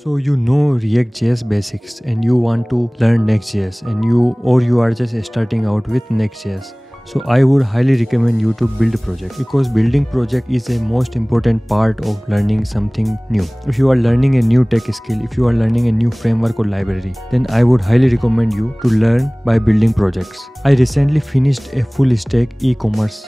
So you know React.js basics and you want to learn Next.js and you or you are just starting out with Next.js so i would highly recommend you to build a project because building project is a most important part of learning something new. If you are learning a new tech skill if you are learning a new framework or library then i would highly recommend you to learn by building projects. I recently finished a full stack e-commerce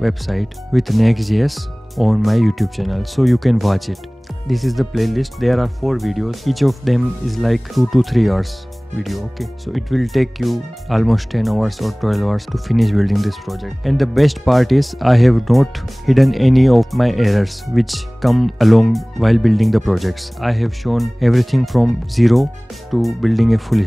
website with next.js on my youtube channel so you can watch it this is the playlist. There are four videos. Each of them is like 2 to 3 hours video okay? So it will take you almost 10 hours or 12 hours to finish building this project. And the best part is i have not hidden any of my errors which come along while building the projects. I have shown everything from zero to building a full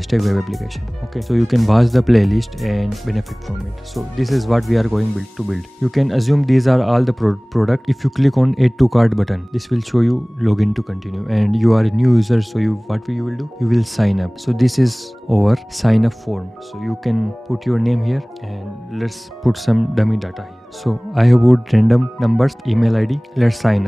stack web application okay? So you can watch the playlist and benefit from it. So this is what we are going build to build. You can assume these are all the pro product. If you click on add to cart button this will show you login to continue. And you are a new user so you what you will do? You will sign up. So this is our sign up form. So you can put your name here and let's put some dummy data here. So i have put random numbers email id let's sign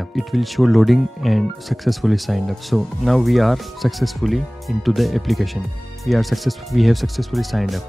up. It will show loading and successfully signed up. So now we are successfully into the application. We are successful we have successfully signed up.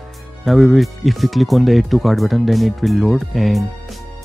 Now we will if we click on the add to cart button then it will load and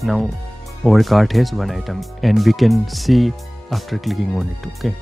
now our cart has one item. And we can see after clicking on it okay?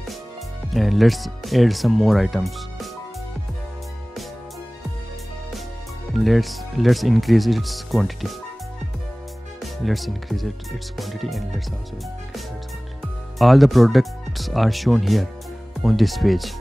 And let's add some more items. Let's let's increase its quantity. Let's increase it its quantity and let's also all the products are shown here on this page.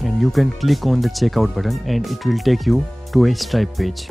And you can click on the checkout button and it will take you to a stripe page.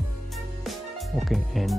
Okay and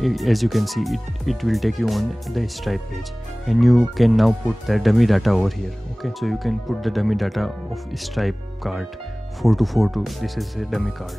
eh, as you can see it, it will take you on the stripe page and you can now put the dummy data over here okay? So you can put the dummy data of stripe card 4242 this is a dummy card.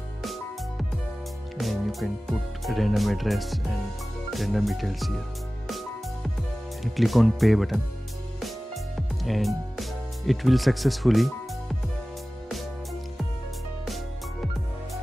And you can put random address and random details here. And click on pay button. And it will successfully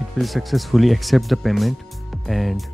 it will successfully accept the payment. And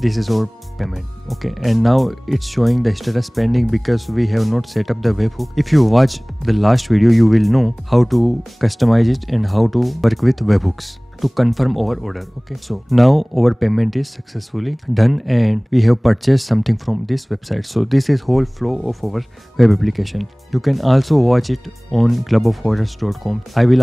this is our payment. Okay and now it's showing the status pending because we have not set up the webhook. If you watch the last video you will know how to customize it and how to work with webhooks to confirm our order okay? So now our payment is successfully done and we have purchased something from this website. So this is whole flow of our web application. You can also watch it on clubofcoders.com i will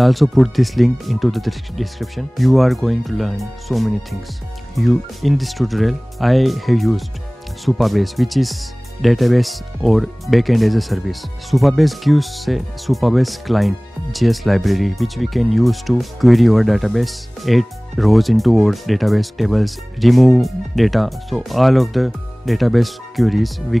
also put this link into the description. You are going to learn so many things. You in this tutorial i have used supabase which is database or backend as a service. Supabase gives a Supabase client JS library which we can use to query our database, add rows into our database tables, remove data. So all of the database queries we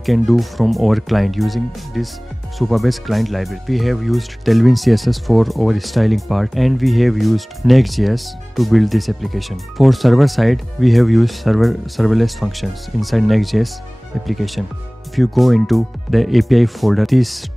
can do from our client using this Supabase client library. We have used Tailwind CSS for our styling part and we have used Next.js to build this application. For server side, we have used server serverless functions inside Next.js application if you go into the API folder, these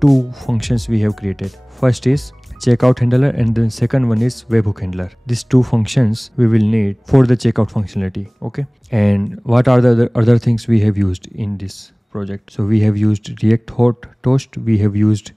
two functions we have created. First is checkout handler and then second one is webhook handler. These two functions we will need for the checkout functionality okay? And what are the other, other things we have used in this project? So we have used react hot toast we have used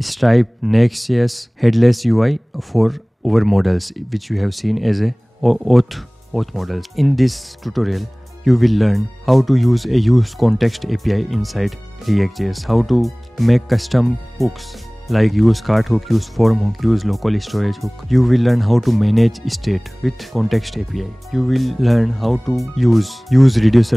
stripe next.js headless ui for our models which you have seen as a auth auth models. In this tutorial you will learn how to use a use context API inside React.js, how to make custom hooks like use cart hook, use form hook, use local storage hook. You will learn how to manage state with context API. You will learn how to use use reducer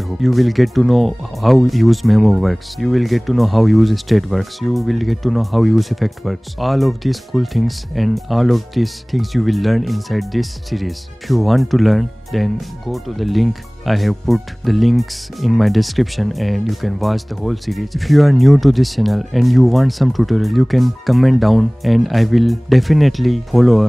hook. You will get to know how use memo works. You will get to know how use state works. You will get to know how use effect works. All of these cool things and all of these things you will learn inside this series. If you want to learn then go to the link I have put the links in my description and you can watch the whole series. If you are new to this channel and you want some tutorial, you can comment down and I will definitely follow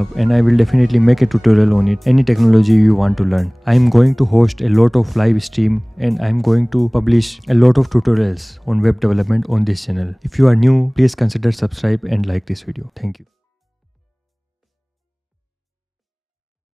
up and I will definitely make a tutorial on it. Any technology you want to learn. I am going to host a lot of live stream and I am going to publish a lot of tutorials on web development on this channel. If you are new, please consider subscribe and like this video. Thank you.